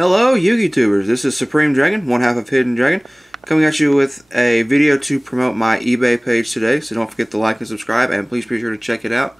Hello, Yu-Gi This is Supreme Dragon, one half of Hidden Dragon, coming at you with a video to promote my eBay page today. So don't forget to like and subscribe, and please be sure to check it out.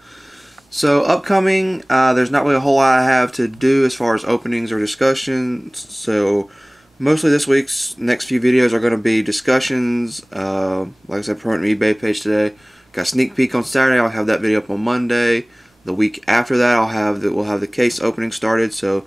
So upcoming, uh, there's not really a whole lot I have to do as far as openings or discussions. So mostly this week's next few videos are going to be discussions. Uh, like I said, promoting eBay page today. Got a sneak peek on Saturday. I'll have that video up on Monday. The week after that, I'll have the, we'll have the case opening started. So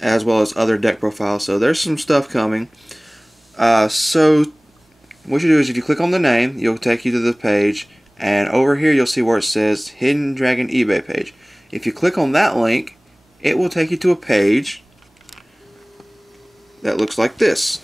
as well as other deck profiles. So there's some stuff coming. Uh, so what you do is if you click on the name, you'll take you to the page, and over here you'll see where it says Hidden Dragon eBay page. If you click on that link, it will take you to a page that looks like this.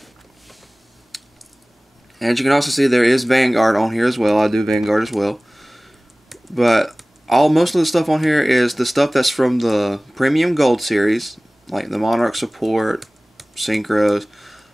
And you can also see there is Vanguard on here as well. I do Vanguard as well. But all most of the stuff on here is the stuff that's from the Premium Gold series like the Monarch support, Synchros.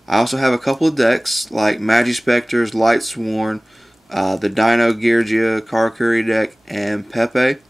I also have a couple of decks like Magispecters, Light Sworn, uh, the Dino Geargia Karakuri deck, and Pepe.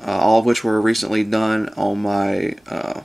Uh, all of which were recently done on my uh,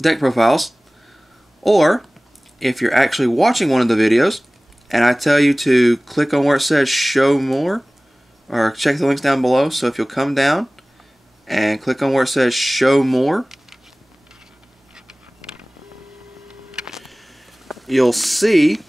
deck profiles. Or, if you're actually watching one of the videos, and I tell you to click on where it says show more, or check the links down below. So if you'll come down and click on where it says show more you'll see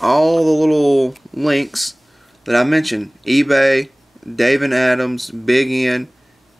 all the little links that I mentioned eBay, Dave and Adams, Big N,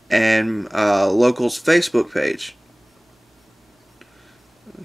and uh, Local's Facebook page.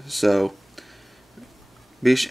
So,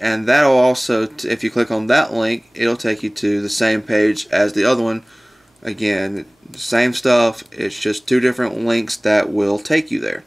and that'll also, if you click on that link, it'll take you to the same page as the other one Again, same stuff, it's just two different links that will take you there.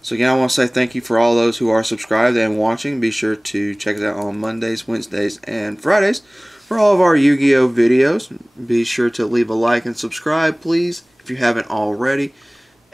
So again, I want to say thank you for all those who are subscribed and watching. Be sure to check us out on Mondays, Wednesdays, and Fridays for all of our Yu-Gi-Oh videos. Be sure to leave a like and subscribe, please, if you haven't already.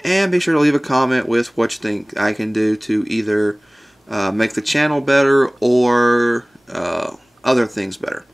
And be sure to leave a comment with what you think I can do to either uh, make the channel better or uh, other things better.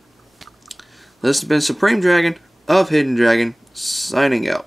This has been Supreme Dragon of Hidden Dragon, signing out.